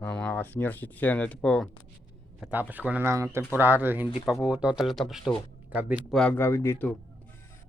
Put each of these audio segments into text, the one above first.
Oh, mga senior citizen, ito po. Natapos ko na ng temporary, hindi pa po total tapos to. Kabit po agawin dito.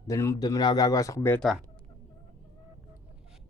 Doon doon mo na gagawa sa kubeta.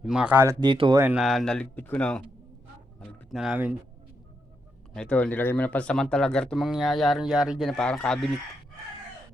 Yung mga kalat dito, eh, na naligpit ko na. oh. Naligpit na namin. Ito, nilagay mo na pansamantala. Ganito mangyayaring-yari dyan, parang cabinet.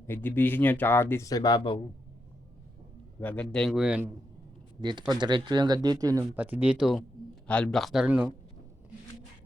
May division yan, tsaka dito sa ibabaw. Gagandahin ko yun. Dito pa, diretso yung dito, no? pati dito. All blocks na rin, no?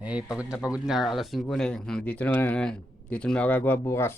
Eh, pagod na pagod na, alas 5 na eh. Hmm, Dito naman, dito na ako gagawa bukas.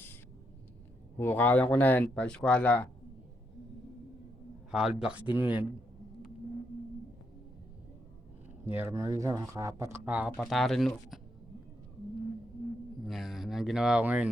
Hukayan ko na yan, pa eskwala. All blocks din yun. Meron mo isa, kakapat, kakapatarin, no? Yan, ang ginawa ko ngayon.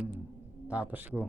Tapos ko.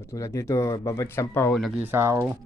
Katulad dito, babad sampaw, nag-isa ako.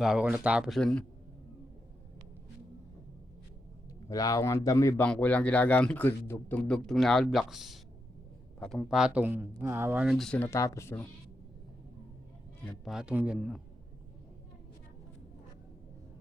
Bago ko natapos yun. Wala akong ang dami, bangko lang ginagamit ko. Dugtong-dugtong na all blocks. Patong-patong. Naawa ng Diyos natapos. Oh. Yan, patong yan. No?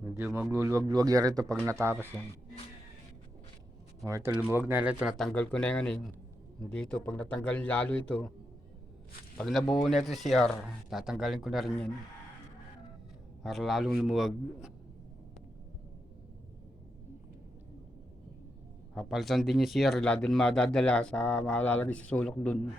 Medyo magluluwag-luwag yan rito pag natapos yan. O ito, lumuwag na ito. Natanggal ko na yun eh. Dito, pag natanggal lalo ito. Pag nabuo na ito si R, tatanggalin ko na rin yan. Para lalong lumuwag. Kapalsan din yung CR, wala din madadala sa malalagay sa sulok dun.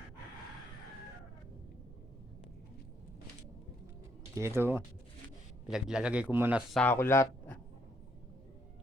Dito, pinaglalagay ko muna sa sako lahat.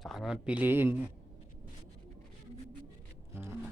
Saka naman piliin. Ah.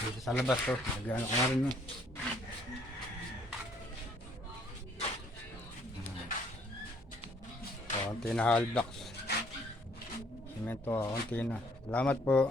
Dito sa labas to, nagano ko na rin. no? Konti na hall blocks. Simento, konti na. Salamat po.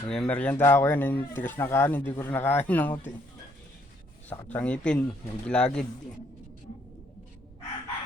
May merienda ako yun, yung tigas na kanin, hindi ko rin nakain ng konti. Sakit sa ngipin, yung gilagid.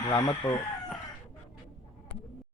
Salamat po.